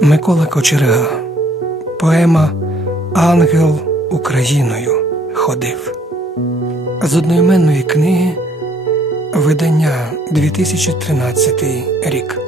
Микола Кочерга. Поема Ангел Україною ходив. З одноіменної книги видання 2013 рік.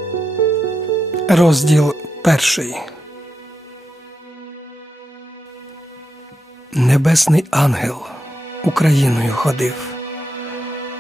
Розділ перший. Небесний ангел Україною ходив.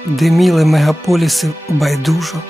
Диміли мегаполіси байдужо,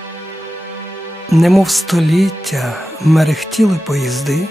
немов століття мерехтіли поїзди,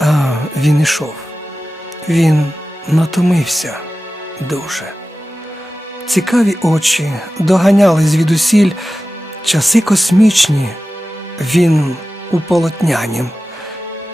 а він ішов. Він натомився дуже. Цікаві очі доганяли звідусіль часи космічні, він у полотнянім.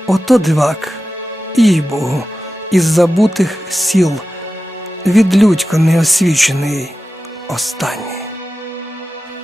Ото дивак, їй Богу, із забутих сіл, відлюдько неосвічений останній.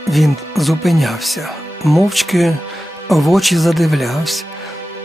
Він зупинявся, мовчки в очі задивлявся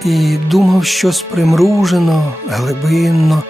і думав щось примружено, глибинно,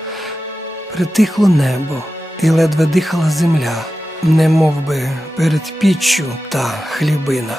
притихло небо і ледве дихала земля, не би перед піччю та хлібина.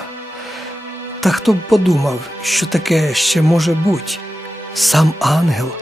Та хто б подумав, що таке ще може бути? Сам ангел,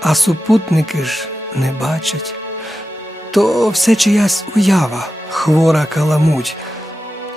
а супутники ж не бачать. То все чиясь уява, хвора каламуть,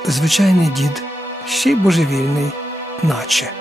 звичайний дід, ще й божевільний, наче.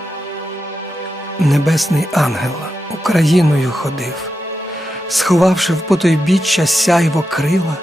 Небесний ангел Україною ходив, сховавши в потойбіччя сяйво крила,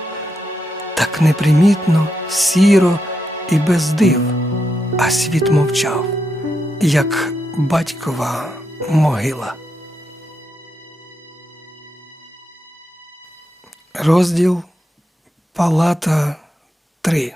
так непримітно, сіро і без див, а світ мовчав, як батькова могила. Розділ Палата 3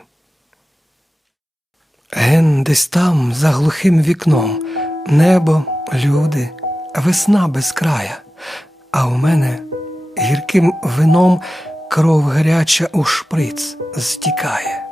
Ген десь там, за глухим вікном, небо, люди, весна без края, а у мене гірким вином кров гаряча у шприц стікає.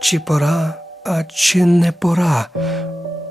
Чи пора, а чи не пора?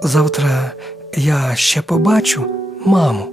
Завтра я ще побачу маму.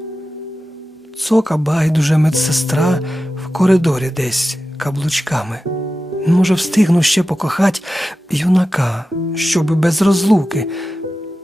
Цока байдуже медсестра в коридорі десь каблучками. Може, встигну ще покохать юнака, щоб без розлуки.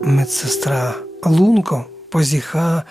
Медсестра лунко позіха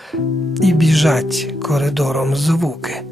і біжать коридором звуки.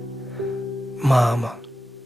Мама,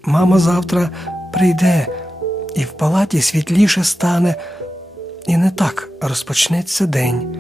мама завтра прийде, і в палаті світліше стане, і не так розпочнеться день.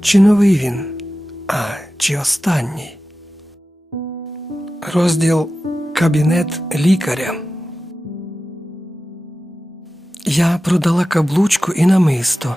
Чи новий він, а чи останній? Розділ Кабінет лікаря. Я продала каблучку і намисто,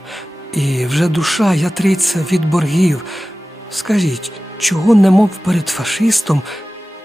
і вже душа ятриться від боргів. Скажіть, чого немов перед фашистом,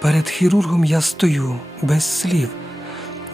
перед хірургом я стою без слів.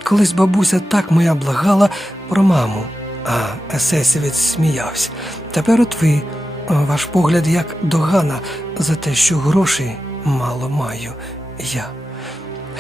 Колись бабуся так моя благала про маму, а есесівець сміявся. Тепер от ви, ваш погляд, як догана за те, що грошей мало маю я.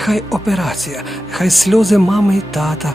Хай операція, хай сльози мами й тата.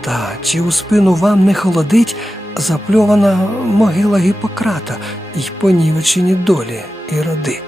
Та чи у спину вам не холодить запльована могила Гіппократа й понівечені долі і роди?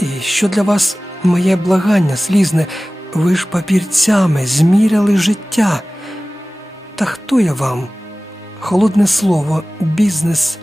І що для вас моє благання слізне, ви ж папірцями зміряли життя? Та хто я вам? Холодне слово, бізнес,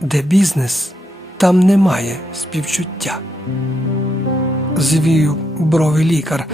де бізнес, там немає співчуття. Звів брови лікар.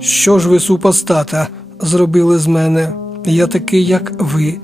Що ж ви, супостата, зробили з мене? Я такий, як ви.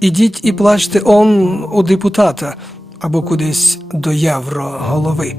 Ідіть і плачте он у депутата або кудись до євро голови.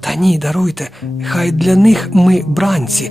Та ні, даруйте, хай для них ми бранці.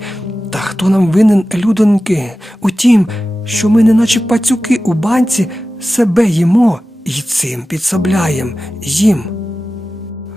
Та хто нам винен, людоньки? Утім, що ми, неначе пацюки у банці, себе їмо і цим підсобляєм їм.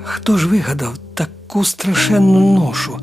Хто ж вигадав таку страшенну ношу?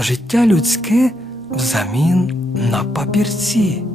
Життя людське взамін на папірці.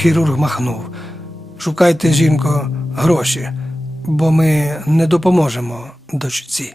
Хірург махнув. Шукайте, жінко, гроші, бо ми не допоможемо дочці.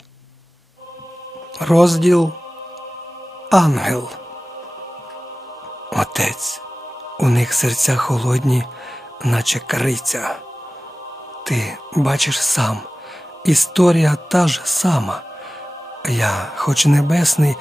Розділ Ангел. Отець. У них серця холодні, наче криця. Ти бачиш сам, історія та ж сама. Я, хоч небесний,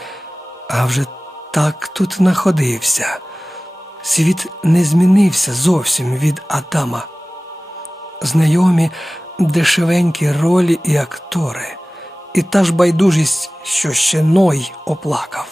а вже так тут находився. Світ не змінився зовсім від Адама. Знайомі, дешевенькі ролі і актори, і та ж байдужість, що ще Ной оплакав.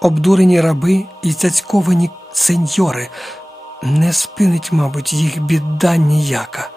Обдурені раби і цяцьковані сеньори не спинить, мабуть, їх біда ніяка.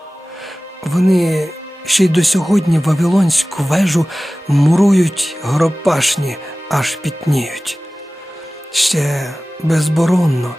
Вони ще й до сьогодні Вавилонську вежу мурують гропашні, аж пітніють. Ще безборонно.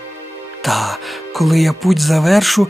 Та коли я путь завершу,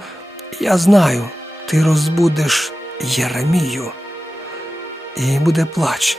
я знаю, ти розбудеш Єремію. І буде плач.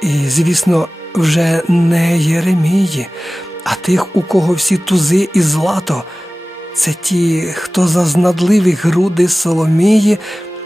І, звісно, вже не Єремії, а тих, у кого всі тузи і злато. Це ті, хто за знадливі груди Соломії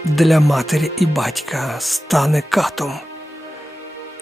для матері і батька стане катом.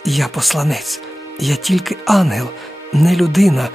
Я посланець, я тільки ангел, не людина.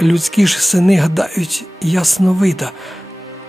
Людські ж сини гадають ясновида.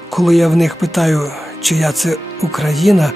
Коли я в них питаю, чия це Україна,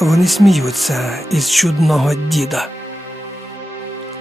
вони сміються із чудного діда.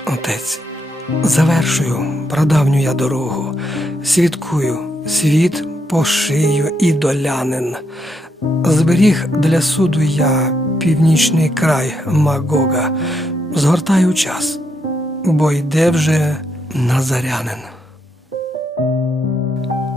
Отець, завершую прадавню я дорогу, свідкую, світ по шию і долянин. Зберіг для суду я північний край Магога, згортаю час, бо йде вже назарянин.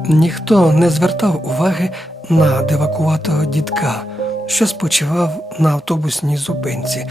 Ніхто не звертав уваги на дивакуватого дідка, що спочивав на автобусній зупинці,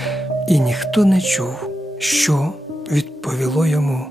і ніхто не чув, що відповіло йому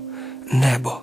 небо.